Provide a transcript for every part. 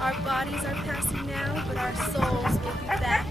Our bodies are passing now, but our souls will be back.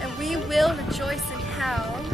And we will rejoice in hell.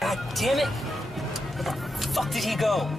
God damn it! Where the fuck did he go?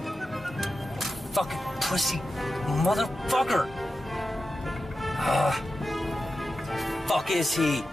Fucking pussy motherfucker! Ah. fuck is he?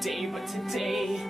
Day but today.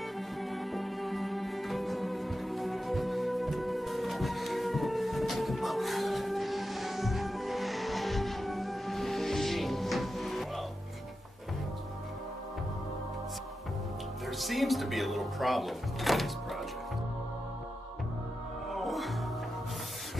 Seems to be a little problem with this project.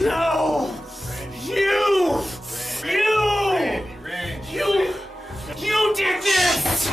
No! You! You! Randy, Randy. You! You did this!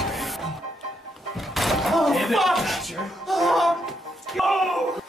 Oh, fuck! Oh, oh!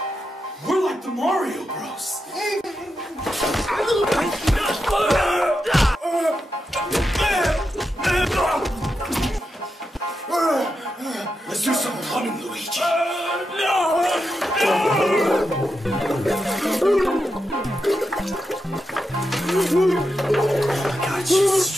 We're like the Mario Bros.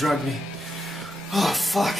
God, Jesus me. Oh fuck.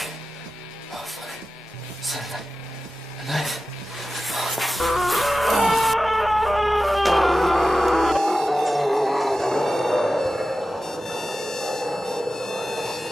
Oh fuck. Son of a- a knife.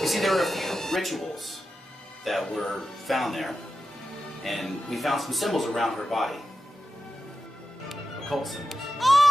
You see, there were a few rituals that were found there, and we found some symbols around her body. Occult symbols. Oh,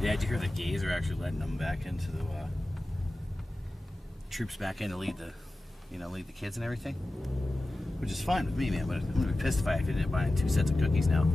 Yeah, did you hear the gays are actually letting them back into the uh, troops back in to lead the, you know, lead the kids and everything? Which is fine with me, man. But I'm gonna be pissed if I end up buying two sets of cookies now.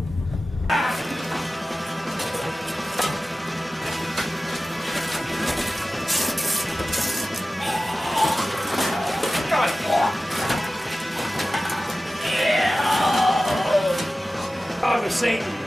Satan.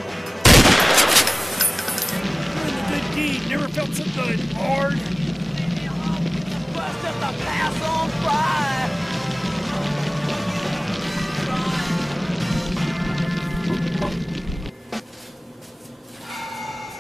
Good. Never felt so good. Hard.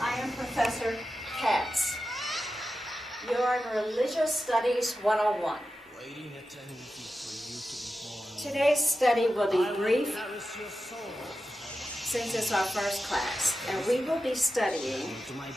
I am Professor Katz. You're in Religious Studies 101. Today's study will be brief since it's our first class, and we will be studying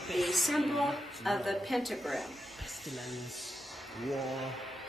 the symbol of the pentagram.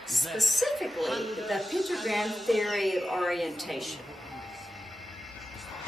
Specifically, the pentagram theory orientation.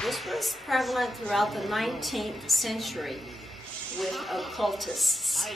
This was prevalent throughout the 19th century with occultists.